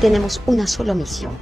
tenemos una sola misión.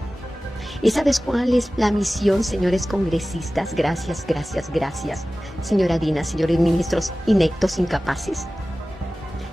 ¿Y sabes cuál es la misión, señores congresistas? Gracias, gracias, gracias. Señora Dina, señores ministros inectos, incapaces.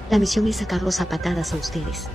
La misión es sacarlos a patadas a ustedes.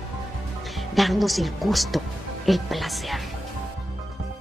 Darnos el gusto, el placer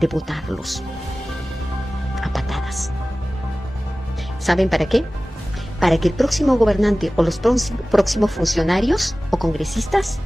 de votarlos a patadas. ¿Saben para qué? Para que el próximo gobernante o los próximos funcionarios o congresistas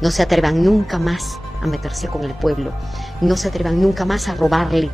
no se atrevan nunca más a meterse con el pueblo, no se atrevan nunca más a robarle,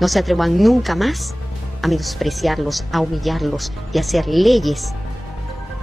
no se atrevan nunca más a menospreciarlos, a humillarlos y a hacer leyes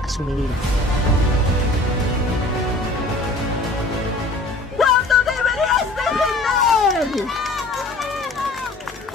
a su medida. ¿Cuándo deberías defender?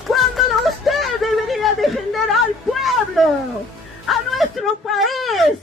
¿Cuándo usted debería defender al pueblo, a nuestro país?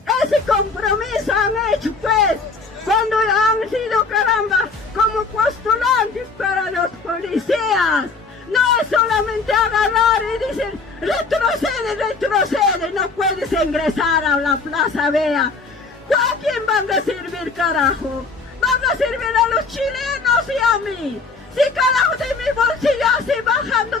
Ese compromiso han hecho pues cuando han sido caramba como postulantes para los policías. No es solamente agarrar y decir, retrocede, retrocede, no puedes ingresar a la Plaza Vea. ¿A quién van a servir, carajo? Van a servir a los chilenos y a mí. Si carajo de mi bolsillo así bajando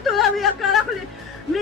todavía, carajo, mi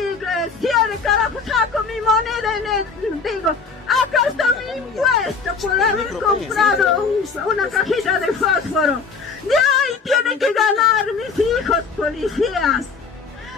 cierre, carajo, saco mi moneda en el, digo, acá está mi impuesto por haber comprado una cajita de fósforo. De ahí tienen que ganar mis hijos policías.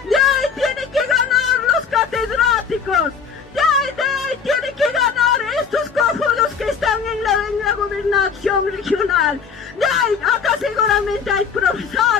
De ahí tienen que ganar los catedráticos. De ahí, de ahí tienen que ganar estos cojones que están en la, en la gobernación regional. De ahí, acá seguramente hay profesores.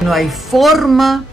No hay forma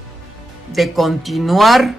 de continuar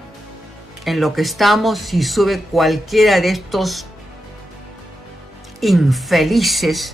en lo que estamos si sube cualquiera de estos infelices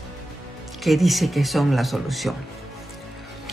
que dice que son la solución.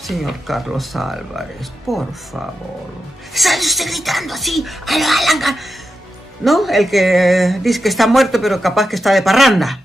Señor Carlos Álvarez, por favor. ¿Sale usted gritando así a lo Alan? ¿No? El que dice que está muerto, pero capaz que está de parranda.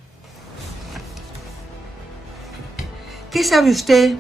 ¿Qué sabe usted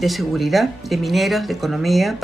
de seguridad, de mineros, de economía?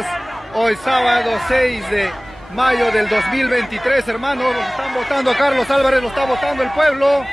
Hoy sábado 6 de mayo del 2023, hermanos, están votando Carlos Álvarez, lo está votando el pueblo.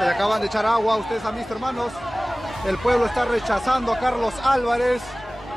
Le acaban de echar agua, ustedes han visto hermanos. El pueblo está rechazando a Carlos Álvarez.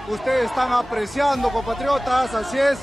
Ustedes están apreciando, compatriotas, así es.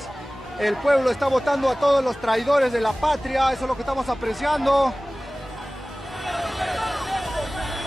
El pueblo está votando a todos los traidores de la patria, eso es lo que estamos apreciando.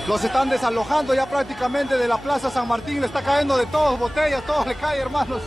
Los están desalojando ya prácticamente de la Plaza San Martín, le está cayendo de todos, botellas, todo le cae, hermanos.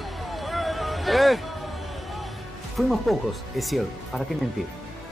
Eh. Fuimos pocos, es cierto, ¿para qué mentir?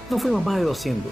No fuimos más de 200.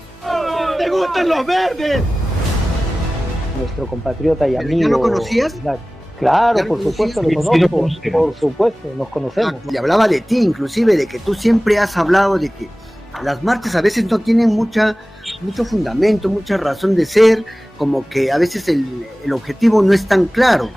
¡Te gustan los verdes! Nuestro compatriota y amigo. ¿Ya lo conocías? Claro, ¿Ya lo por supuesto, lo conozco. Por supuesto, nos conocemos. Y hablaba de ti, inclusive, de que tú siempre has hablado de que las marchas a veces no tienen mucha, mucho fundamento, mucha razón de ser, como que a veces el, el objetivo no es tan claro.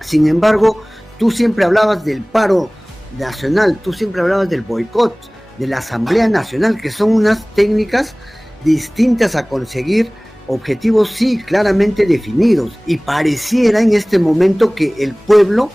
Sin embargo, tú siempre hablabas del paro nacional, tú siempre hablabas del boicot, de la Asamblea Nacional, que son unas técnicas distintas a conseguir objetivos sí claramente definidos y pareciera en este momento que el pueblo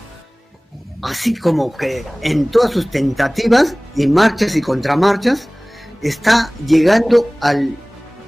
así como que en todas sus tentativas y marchas y contramarchas está llegando al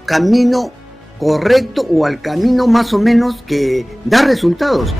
camino correcto o al camino más o menos que da resultados.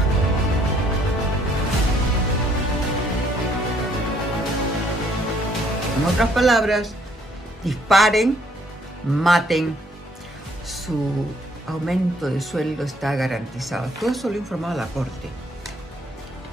En otras palabras, disparen, maten su aumento de sueldo está garantizado. Todo eso lo he informado a la Corte,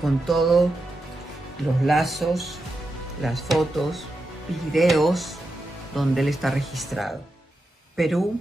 con todos los lazos, las fotos, videos donde él está registrado. Perú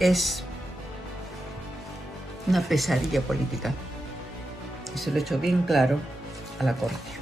es una pesadilla política. Y se lo he hecho bien claro a la Corte.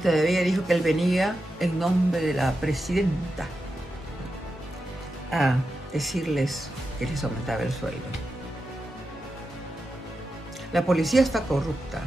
Todavía dijo que él venía en nombre de la presidenta a decirles que les aumentaba el sueldo. La policía está corrupta.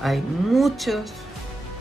Hay muchos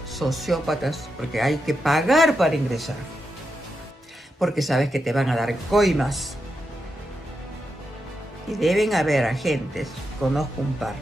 sociópatas porque hay que pagar para ingresar. Porque sabes que te van a dar coimas. Y deben haber agentes, conozco un par.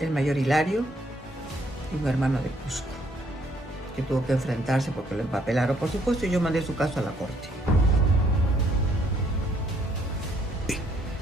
El mayor Hilario un hermano de Cusco, que tuvo que enfrentarse porque lo empapelaron, por supuesto, y yo mandé su caso a la corte.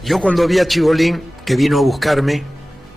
Yo cuando vi a Chibolín, que vino a buscarme,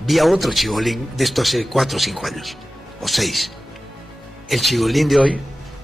vi a otro Chibolín de esto hace cuatro o cinco años, o seis. El Chibolín de hoy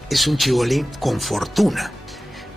es un Chibolín con fortuna.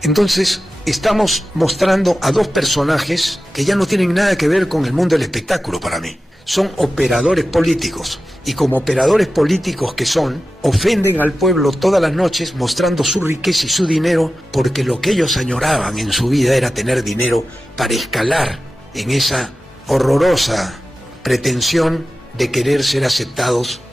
Entonces, estamos mostrando a dos personajes que ya no tienen nada que ver con el mundo del espectáculo para mí. Son operadores políticos. Y como operadores políticos que son, ofenden al pueblo todas las noches mostrando su riqueza y su dinero porque lo que ellos añoraban en su vida era tener dinero para escalar en esa horrorosa pretensión de querer ser aceptados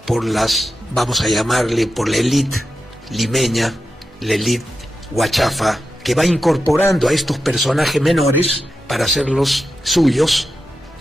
por las, vamos a llamarle, por la élite limeña, la élite guachafa, que va incorporando a estos personajes menores para hacerlos suyos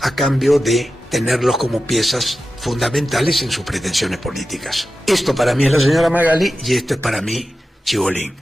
a cambio de tenerlos como piezas fundamentales en sus pretensiones políticas. Esto para mí es la señora Magali y esto es para mí Chibolín.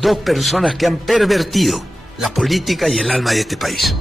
Dos personas que han pervertido la política y el alma de este país.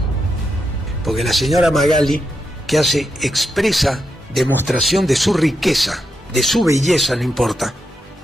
Porque la señora Magali, que hace expresa demostración de su riqueza, de su belleza, no importa,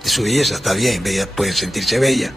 de su belleza está bien, bella, puede sentirse bella,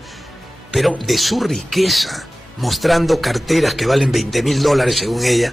pero de su riqueza, mostrando carteras que valen 20 mil dólares según ella,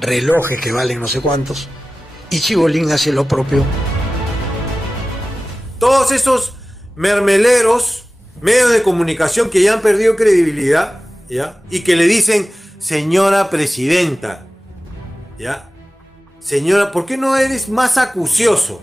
relojes que valen no sé cuántos, y Chibolín hace lo propio. Todos esos mermeleros, medios de comunicación que ya han perdido credibilidad, ¿ya? Y que le dicen, señora presidenta, ¿ya? Señora, ¿por qué no eres más acucioso?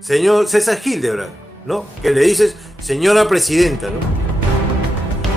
Señor César Hildebrand, ¿no? Que le dices, señora presidenta, ¿no?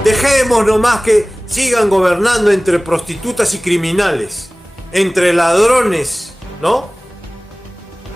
Dejemos nomás que sigan gobernando entre prostitutas y criminales, entre ladrones, ¿no?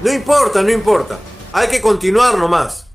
No importa, no importa. Hay que continuar nomás.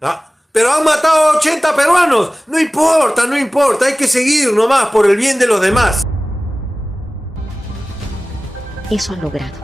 ¿Ah? Pero han matado a 80 peruanos. No importa, no importa. Hay que seguir nomás por el bien de los demás. Eso han logrado.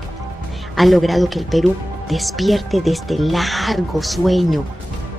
Han logrado que el Perú despierte de este largo sueño,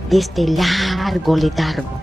de este largo letargo.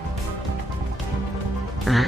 ¿Ah?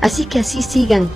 Así que así sigan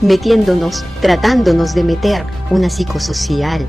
metiéndonos, tratándonos de meter una psicosocial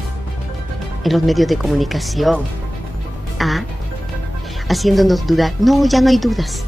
en los medios de comunicación. ¿Ah? Haciéndonos dudar. No, ya no hay dudas.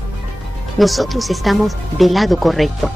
Nosotros estamos del lado correcto.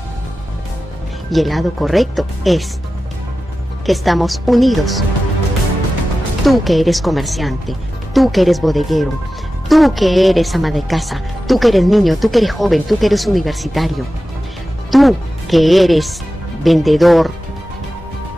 Y el lado correcto es que estamos unidos. Tú que eres comerciante, tú que eres bodeguero, tú que eres ama de casa, tú que eres niño, tú que eres joven, tú que eres universitario, tú que eres vendedor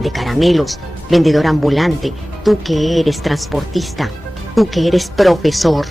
de caramelos, vendedor ambulante, tú que eres transportista, tú que eres profesor.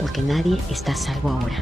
Porque nadie está salvo ahora.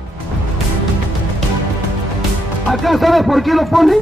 Acá sabes por qué lo ponen?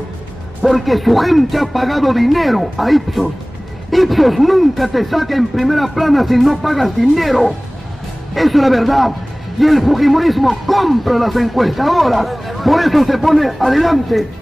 Porque su gente ha pagado dinero a Ipsos. Ipsos nunca te saca en primera plana si no pagas dinero. Eso es la verdad. Y el Fujimorismo compra las encuestadoras. Por eso se pone adelante.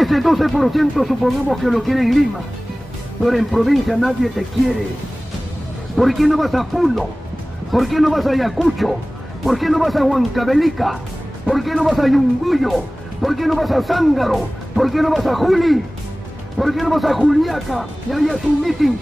Ese 12% supongamos que lo quiere en Lima. Pero en provincia nadie te quiere. ¿Por qué no vas a Puno? ¿Por qué no vas a Ayacucho? ¿Por qué no vas a Huancavelica? ¿Por qué no vas a Yunguyo? ¿Por qué no vas a Zángaro? ¿Por qué no vas a Juli? ¿Por qué no vas a Juliaca? Y ahí es un meeting.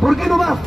¿Por qué no vas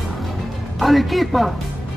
a Arequipa?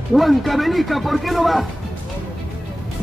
Huancavelica, ¿por qué no vas?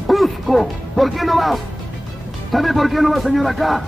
Cusco, ¿por qué no vas? ¿Sabe por qué no vas, señor, acá?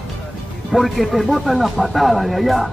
Porque te botan la patada de allá.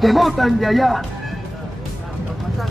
Te botan de allá.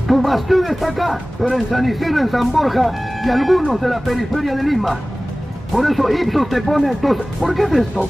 Tu bastión está acá, pero en San Isidro, en San Borja y algunos de la periferia de Lima. Por eso Ipsos te pone entonces, ¿por qué es esto?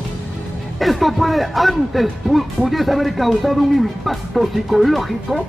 Esto puede antes, pu- pudiese haber causado un impacto psicológico,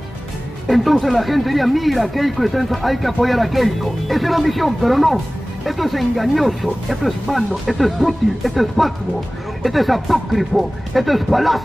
entonces la gente diría, mira, Keiko está en- hay que apoyar a Keiko. Esa es la misión, pero no. Esto es engañoso, esto es vano, esto es fútil, esto es fatuo, esto es apócrifo, esto es falaz,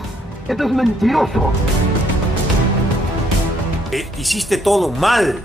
esto es mentiroso. Eh, hiciste todo mal,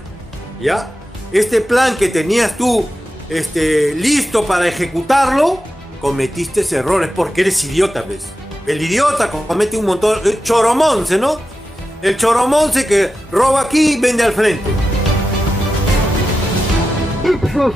¿ya? Este plan que tenías tú este, listo para ejecutarlo, cometiste errores porque eres idiota, ¿ves? El idiota comete un montón, eh, choromonce, ¿no? El choromonce que roba aquí y vende al frente. Ipsos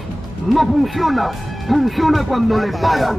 no funciona, funciona cuando le pagan.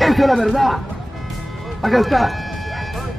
Esa es la verdad. Acá está.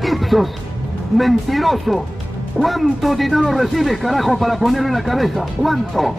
Ipsos, mentiroso. ¿Cuánto dinero recibes, carajo, para ponerlo en la cabeza? ¿Cuánto?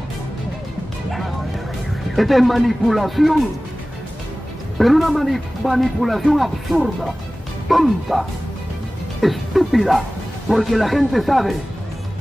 Esta es manipulación. Pero una mani- manipulación absurda, tonta, estúpida, porque la gente sabe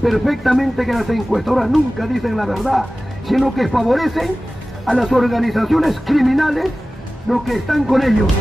perfectamente que las encuestadoras nunca dicen la verdad, sino que favorecen a las organizaciones criminales los que están con ellos.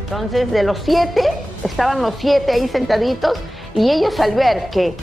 Entonces, de los siete, estaban los siete ahí sentaditos y ellos al ver que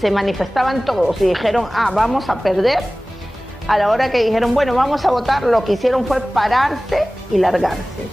se manifestaban todos y dijeron, ah, vamos a perder, a la hora que dijeron, bueno, vamos a votar, lo que hicieron fue pararse y largarse.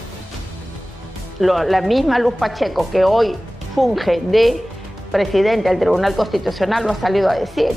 La misma Luz Pacheco, que hoy funge de presidente del Tribunal Constitucional, lo ha salido a decir.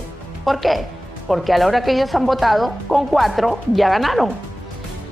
¿Por qué? Porque a la hora que ellos han votado, con cuatro ya ganaron.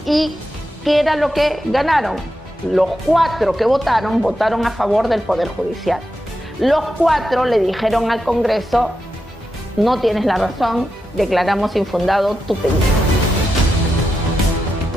¿Y qué era lo que ganaron? Los cuatro que votaron votaron a favor del Poder Judicial. Los cuatro le dijeron al Congreso, no tienes la razón, declaramos infundado tu pedido.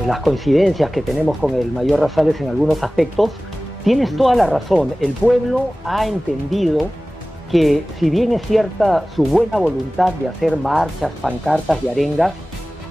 las coincidencias que tenemos con el mayor Rosales en algunos aspectos, tienes toda la razón. El pueblo ha entendido que si bien es cierta su buena voluntad de hacer marchas, pancartas y arengas,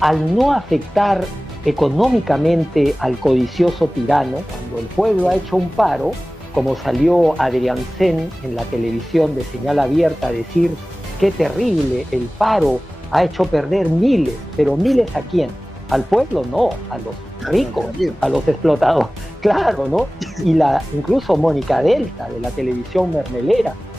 al no afectar económicamente al codicioso tirano, cuando el pueblo ha hecho un paro, como salió Adrián Sen en la televisión de señal abierta a decir qué terrible, el paro ha hecho perder miles, pero miles a quién? Al pueblo no, a los ricos, a los explotadores, claro, ¿no? Y la, incluso Mónica Delta de la televisión mermelera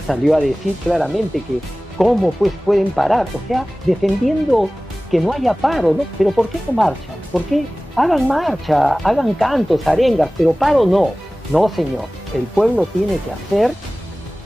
salió a decir claramente que cómo pues pueden parar, o sea, defendiendo que no haya paro, ¿no? Pero ¿por qué no marchan? ¿Por qué hagan marcha, hagan cantos, arengas, pero paro no? No, señor, el pueblo tiene que hacer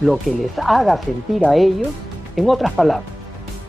lo que les haga sentir a ellos, en otras palabras,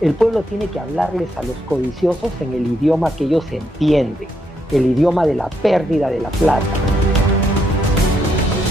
el pueblo tiene que hablarles a los codiciosos en el idioma que ellos entienden, el idioma de la pérdida de la plata.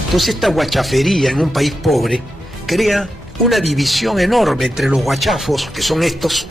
Entonces esta guachafería en un país pobre crea una división enorme entre los guachafos, que son estos,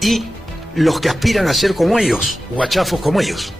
y los que aspiran a ser como ellos, guachafos como ellos.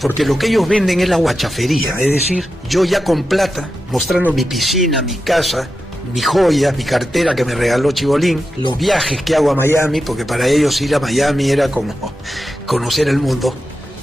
Porque lo que ellos venden es la guachafería, es decir, yo ya con plata, mostrando mi piscina, mi casa, mi joya, mi cartera que me regaló Chibolín, los viajes que hago a Miami, porque para ellos ir a Miami era como conocer el mundo,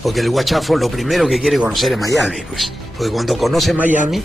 porque el guachafo lo primero que quiere conocer es Miami, pues, porque cuando conoce Miami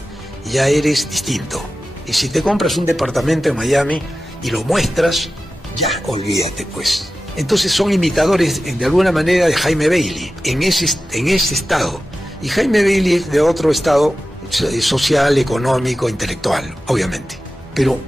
ya eres distinto. Y si te compras un departamento en Miami y lo muestras, ya olvídate, pues. Entonces son imitadores de alguna manera de Jaime Bailey, en ese, en ese estado. Y Jaime Bailey es de otro estado so- social, económico, intelectual, obviamente. Pero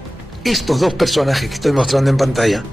estos dos personajes que estoy mostrando en pantalla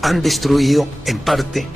han destruido en parte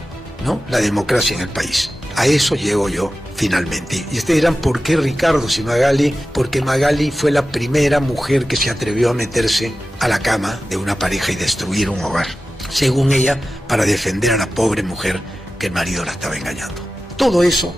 ¿no? la democracia en el país. A eso llego yo finalmente. Y ustedes dirán, ¿por qué Ricardo si Magali? Porque Magali fue la primera mujer que se atrevió a meterse a la cama de una pareja y destruir un hogar. Según ella, para defender a la pobre mujer que el marido la estaba engañando. Todo eso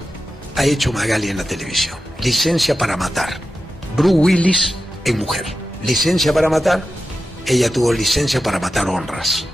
ha hecho Magali en la televisión. Licencia para matar. Bruce Willis en mujer. Licencia para matar. Ella tuvo licencia para matar honras.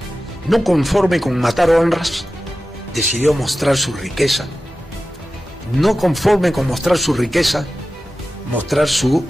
No conforme con matar honras, decidió mostrar su riqueza. No conforme con mostrar su riqueza, mostrar su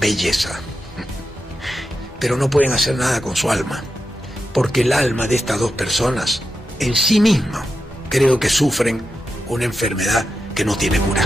belleza. Pero no pueden hacer nada con su alma, porque el alma de estas dos personas, en sí misma, creo que sufren una enfermedad que no tiene cura.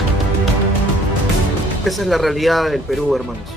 Esa es la realidad del Perú, hermanos.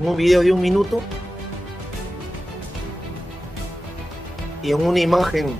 un video de un minuto y en una imagen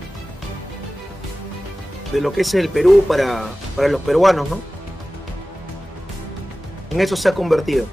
de lo que es el Perú para, para los peruanos, ¿no? En eso se ha convertido.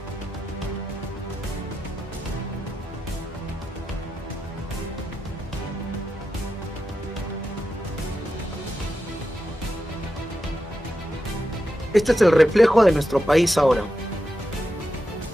Este es el reflejo de nuestro país ahora.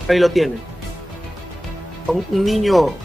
Ahí lo tiene. Un, un niño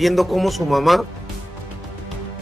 viendo cómo su mamá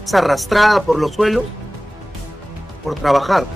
es arrastrada por los suelos por trabajar.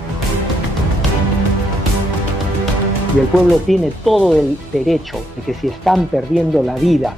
Y el pueblo tiene todo el derecho de que si están perdiendo la vida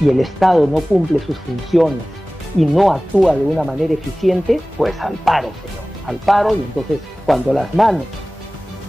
y el Estado no cumple sus funciones y no actúa de una manera eficiente, pues al paro, señor, al paro. Y entonces cuando las manos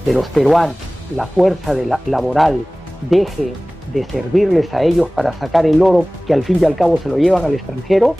de los peruanos, la fuerza de la, laboral, deje de servirles a ellos para sacar el oro que al fin y al cabo se lo llevan al extranjero,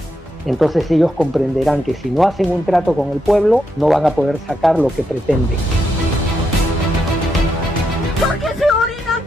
entonces ellos comprenderán que si no hacen un trato con el pueblo, no van a poder sacar lo que pretenden. Porque se orinan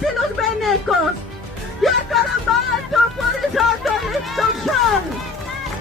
y los venecos. ¡Ya caramba, alto por esa extorsión!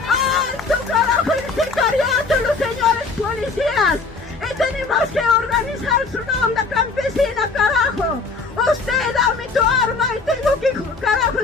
¡Alto carajo el sicariato, los señores policías! Y tenemos que organizar su ronda campesina, carajo. Usted dame tu arma y tengo que, carajo,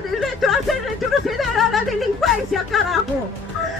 hacer retroceder a la delincuencia, carajo.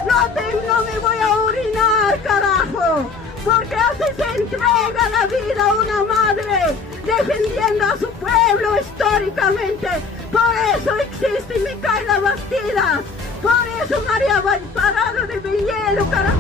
No, te, no me voy a orinar, carajo. Porque así se entrega la vida a una madre, defendiendo a su pueblo históricamente. Por eso existe Micaela Bastida. Por eso María Valparado de Villelo, carajo.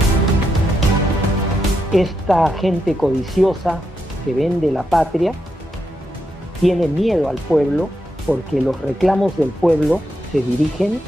Esta gente codiciosa que vende la patria tiene miedo al pueblo porque los reclamos del pueblo se dirigen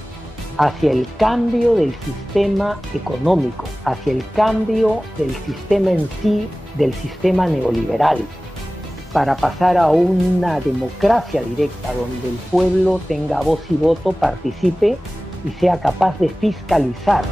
hacia el cambio del sistema económico, hacia el cambio del sistema en sí, del sistema neoliberal, para pasar a una democracia directa donde el pueblo tenga voz y voto, participe y sea capaz de fiscalizar.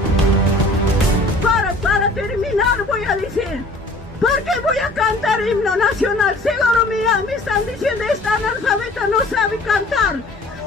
¿Por qué voy a cantar himno nacional? Seguro mira, me están diciendo esta analfabeta no sabe cantar.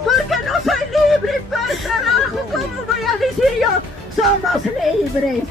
Porque no soy libre, pues carajo, ¿cómo voy a decir yo? Somos libres.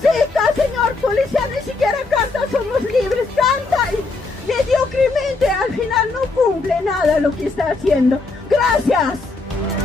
Si está señor policía ni siquiera canta, somos libres, canta y mediocremente al final no cumple nada lo que está haciendo. Gracias.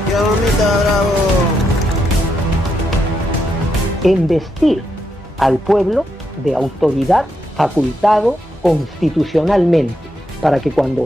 ¡Qué bonita, bravo! Investir al pueblo de autoridad facultado constitucionalmente para que cuando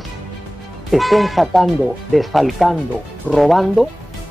estén sacando, desfalcando, robando,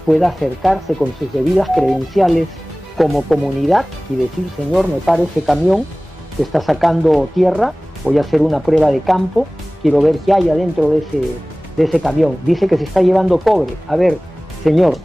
pueda acercarse con sus debidas credenciales como comunidad y decir, señor, me pare ese camión que está sacando tierra, voy a hacer una prueba de campo, quiero ver qué hay adentro de ese, de ese camión. Dice que se está llevando cobre. A ver, señor,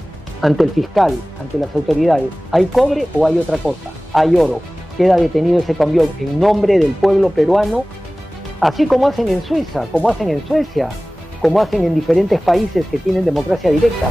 ante el fiscal, ante las autoridades, ¿hay cobre o hay otra cosa? Hay oro queda detenido ese camión en nombre del pueblo peruano, así como hacen en Suiza, como hacen en Suecia, como hacen en diferentes países que tienen democracia directa.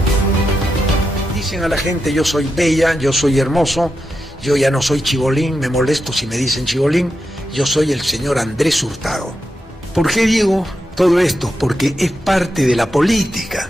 Dicen a la gente yo soy bella, yo soy hermoso, yo ya no soy chibolín, me molesto si me dicen chibolín, yo soy el señor Andrés Hurtado. ¿Por qué digo todo esto? Porque es parte de la política.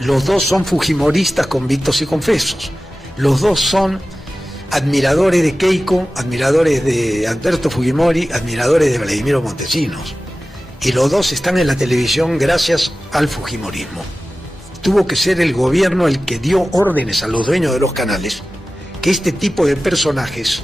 Los dos son fujimoristas convictos y confesos. Los dos son admiradores de Keiko, admiradores de Alberto Fujimori, admiradores de Vladimiro Montesinos. Y los dos están en la televisión gracias al Fujimorismo. Tuvo que ser el gobierno el que dio órdenes a los dueños de los canales que este tipo de personajes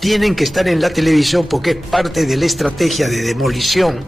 tienen que estar en la televisión porque es parte de la estrategia de demolición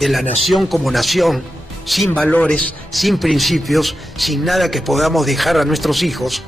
de la nación como nación, sin valores, sin principios, sin nada que podamos dejar a nuestros hijos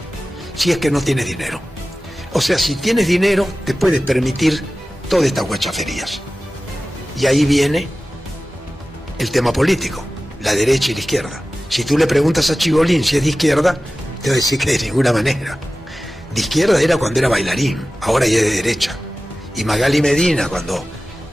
si es que no tiene dinero. O sea, si tienes dinero, te puedes permitir todas estas guachaferías. Y ahí viene el tema político, la derecha y la izquierda. Si tú le preguntas a Chibolín si es de izquierda, te va a decir que de ninguna manera. De izquierda era cuando era bailarín, ahora ya es de derecha. Y Magali Medina, cuando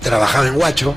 trabajaba en Guacho,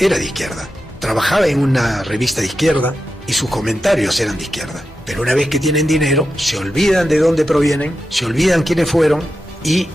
era de izquierda. Trabajaba en una revista de izquierda y sus comentarios eran de izquierda. Pero una vez que tienen dinero, se olvidan de dónde provienen, se olvidan quiénes fueron y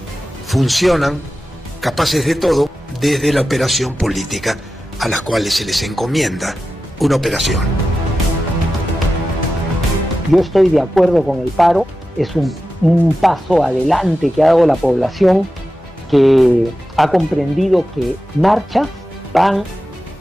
funcionan capaces de todo desde la operación política a las cuales se les encomienda una operación. Yo estoy de acuerdo con el paro, es un, paso adelante que ha dado la población que ha comprendido que marchas van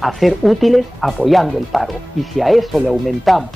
a ser útiles apoyando el paro. Y si a eso le aumentamos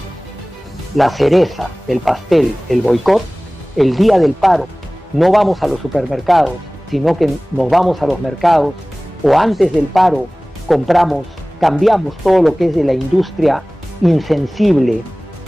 la cereza del pastel, el boicot, el día del paro no vamos a los supermercados, sino que nos vamos a los mercados o antes del paro compramos, cambiamos todo lo que es de la industria insensible,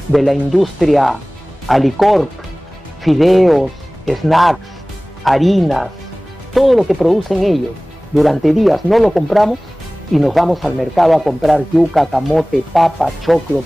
de la industria alicorp, fideos, snacks, harinas, todo lo que producen ellos. Durante días no lo compramos y nos vamos al mercado a comprar yuca, camote, papa, choclo,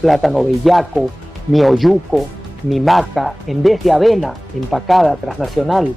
plátano bellaco, mioyuco, mi maca, en vez de avena empacada transnacional,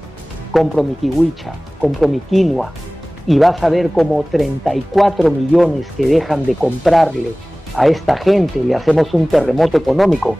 compro mi kiwicha, compro mi quinoa y vas a ver como 34 millones que dejan de comprarle a esta gente, le hacemos un terremoto económico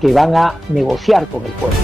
que van a negociar con el pueblo.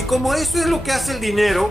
Y como eso es lo que hace el dinero,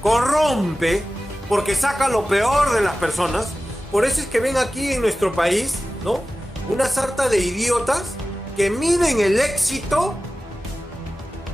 corrompe porque saca lo peor de las personas. Por eso es que ven aquí en nuestro país, ¿no? Una sarta de idiotas que miden el éxito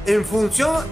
en función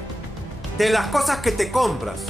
de las cosas que te compras.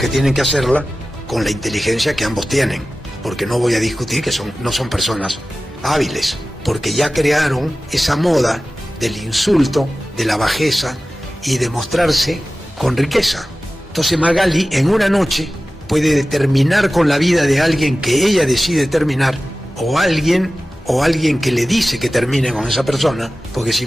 Que tienen que hacerla con la inteligencia que ambos tienen, porque no voy a discutir que son, no son personas hábiles, porque ya crearon esa moda del insulto, de la bajeza y de mostrarse con riqueza. Entonces Magali en una noche puede terminar con la vida de alguien que ella decide terminar o alguien o alguien que le dice que termine con esa persona, porque si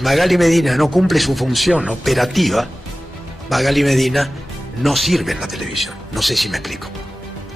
Magali Medina no cumple su función operativa, Magali Medina no sirve en la televisión. No sé si me explico.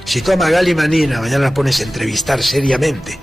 Si tú a Magali Medina mañana la pones a entrevistar seriamente,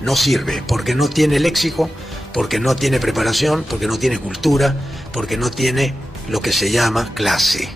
no sirve, porque no tiene léxico, porque no tiene preparación, porque no tiene cultura, porque no tiene lo que se llama clase.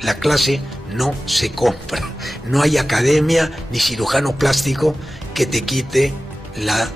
La clase no se compra. No hay academia ni cirujano plástico que te quite la,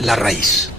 la raíz.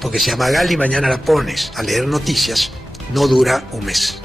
Porque si a Magali mañana la pones a leer noticias, no dura un mes.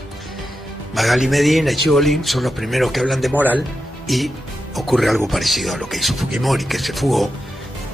Magali Medina y Chibolín son los primeros que hablan de moral y ocurre algo parecido a lo que hizo Fujimori, que se fugó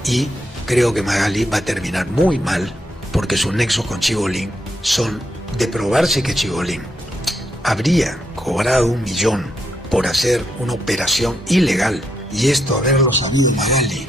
y creo que Magali va a terminar muy mal porque sus nexos con Chibolín son de probarse que Chibolín habría cobrado un millón por hacer una operación ilegal y esto haberlo sabido Magali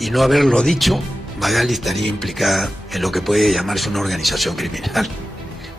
y no haberlo dicho, Magali estaría implicada en lo que puede llamarse una organización criminal.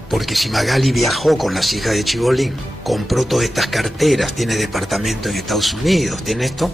Porque si Magali viajó con las hijas de Chibolín, compró todas estas carteras, tiene departamento en Estados Unidos, tiene esto,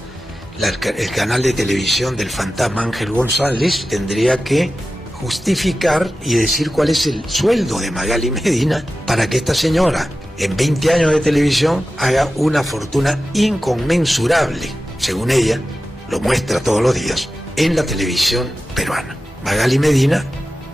el canal de televisión del fantasma Ángel González tendría que justificar y decir cuál es el sueldo de Magali Medina para que esta señora en 20 años de televisión haga una fortuna inconmensurable, según ella, lo muestra todos los días, en la televisión peruana. Magali Medina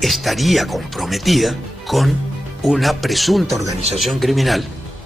estaría comprometida con una presunta organización criminal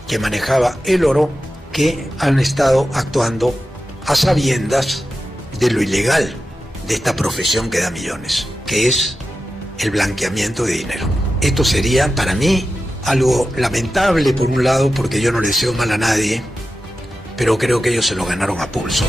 que manejaba el oro que han estado actuando a sabiendas de lo ilegal de esta profesión que da millones, que es el blanqueamiento de dinero. Esto sería para mí algo lamentable por un lado porque yo no le deseo mal a nadie, pero creo que ellos se lo ganaron a pulso.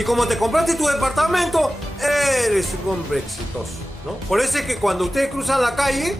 Y como te compraste tu departamento, eres un hombre exitoso, ¿no? Por eso es que cuando ustedes cruzan la calle,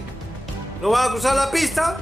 no van a cruzar la pista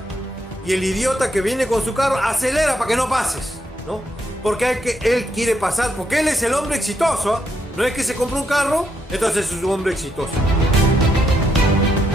y el idiota que viene con su carro acelera para que no pases, ¿no? Porque hay que, él quiere pasar, porque él es el hombre exitoso, ¿ah? No es que se compra un carro, entonces es un hombre exitoso.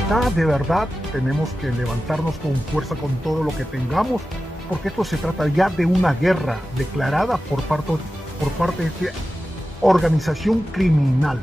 Acá de verdad tenemos que levantarnos con fuerza con todo lo que tengamos, porque esto se trata ya de una guerra declarada por parte, por parte de esta organización criminal.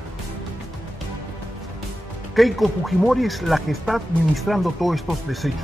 Keiko Fujimori es la que está administrando todos estos desechos.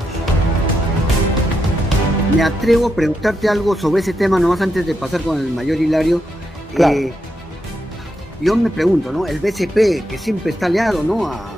Me atrevo a preguntarte algo sobre ese tema, nomás antes de pasar con el mayor Hilario. Claro. Eh, yo me pregunto, ¿no? El BCP, que siempre está aliado, ¿no? A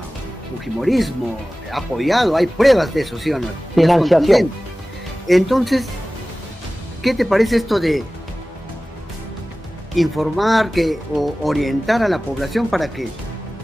Fujimorismo, apoyado, hay pruebas de eso, ¿sí o no? Financiación. Entonces, ¿qué te parece esto de informar que, o orientar a la población para que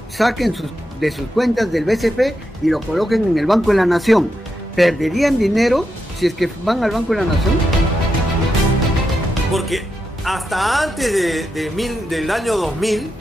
saquen sus- de sus cuentas del BCP y lo coloquen en el Banco de la Nación? Perderían dinero si es que van al Banco de la Nación? Porque hasta antes de, del año 2000,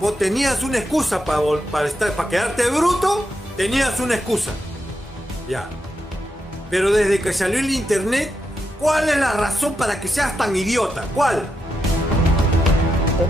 vos tenías una excusa para, para, estar, para quedarte bruto, tenías una excusa. Ya. Pero desde que salió el internet, ¿cuál es la razón para que seas tan idiota? ¿Cuál?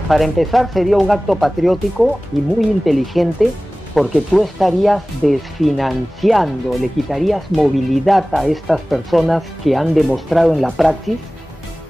Para empezar, sería un acto patriótico y muy inteligente porque tú estarías desfinanciando, le quitarías movilidad a estas personas que han demostrado en la praxis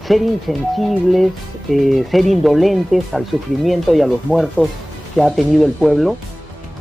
ser insensibles, eh, ser indolentes al sufrimiento y a los muertos que ha tenido el pueblo.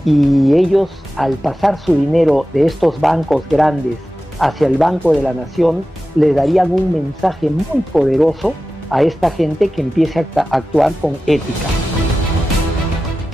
Y ellos, al pasar su dinero de estos bancos grandes hacia el Banco de la Nación, le darían un mensaje muy poderoso a esta gente que empiece a actuar con ética.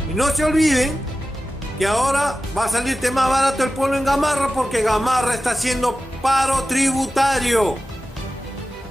Y no se olviden que ahora va a salirte más barato el pueblo en Gamarra porque Gamarra está haciendo paro tributario.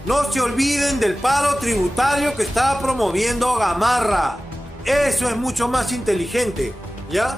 No se olviden del paro tributario que está promoviendo Gamarra. Eso es mucho más inteligente, ¿ya?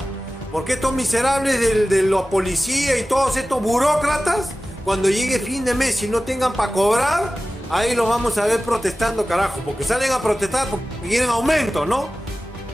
Porque estos miserables del- de, los policías y todos estos burócratas, cuando llegue fin de mes y no tengan para cobrar, ahí los vamos a ver protestando, carajo, porque salen a protestar porque quieren aumento, ¿no?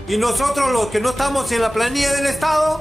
Y nosotros los que no estamos en la planilla del Estado,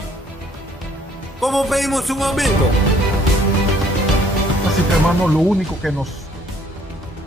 ¿cómo pedimos un aumento? Así que hermano, lo único que nos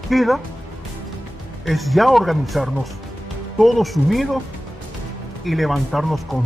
queda es ya organizarnos todos unidos y levantarnos con,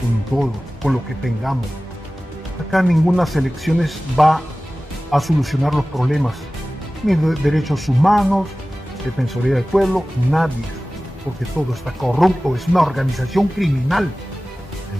con todo, con lo que tengamos. Acá ninguna elecciones va a solucionar los problemas, de derechos humanos, defensoría del pueblo, nadie, porque todo está corrupto, es una organización criminal,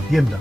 entiendan.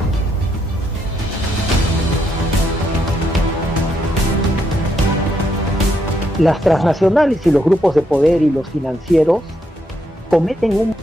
Las transnacionales y los grupos de poder y los financieros cometen un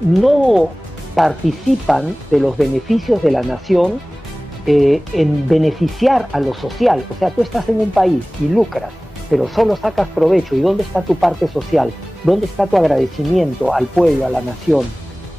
no participan de los beneficios de la nación eh, en beneficiar a lo social. O sea, tú estás en un país y lucras, pero solo sacas provecho. ¿Y dónde está tu parte social? ¿Dónde está tu agradecimiento al pueblo, a la nación,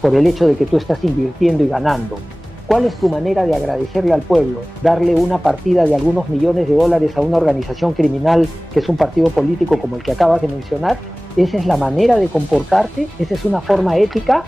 por el hecho de que tú estás invirtiendo y ganando? ¿Cuál es tu manera de agradecerle al pueblo? ¿Darle una partida de algunos millones de dólares a una organización criminal que es un partido político como el que acabas de mencionar? ¿Esa es la manera de comportarte? ¿Esa es una forma ética?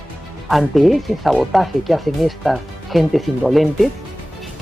Ante ese sabotaje que hacen estas gentes indolentes,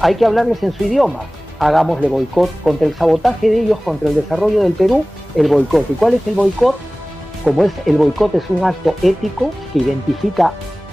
hay que hablarles en su idioma. Hagámosle boicot contra el sabotaje de ellos, contra el desarrollo del Perú, el boicot. ¿Y cuál es el boicot? Como es el boicot es un acto ético que identifica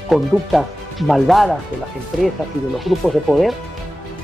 conductas malvadas de las empresas y de los grupos de poder,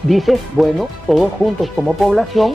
dices, bueno, todos juntos como población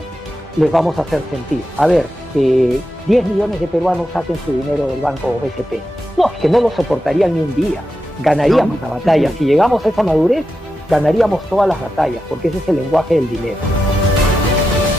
les vamos a hacer sentir. A ver, que 10 millones de peruanos saquen su dinero del banco BCP. No, es que no lo soportarían ni un día. Ganaríamos No. la batalla. Si llegamos a esa madurez, ganaríamos todas las batallas, porque ese es el lenguaje del dinero.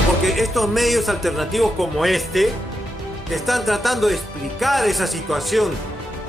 Porque estos medios alternativos como este están tratando de explicar esa situación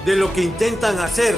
de lo que intentan hacer.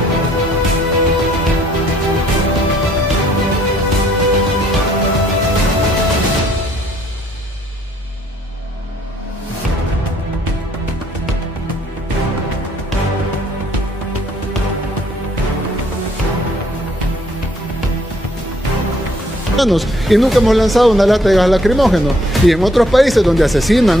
Y nunca hemos lanzado una lata de gas lacrimógeno. Y en otros países donde asesinan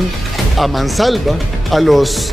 a mansalva a los,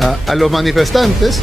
a, a los manifestantes,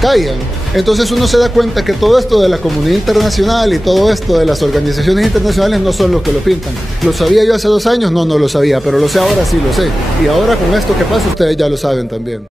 callan. Entonces uno se da cuenta que todo esto de la comunidad internacional y todo esto de las organizaciones internacionales no son los que lo pintan. ¿Lo sabía yo hace dos años? No, no lo sabía, pero lo sé ahora sí lo sé. Y ahora con esto que pasa ustedes ya lo saben también.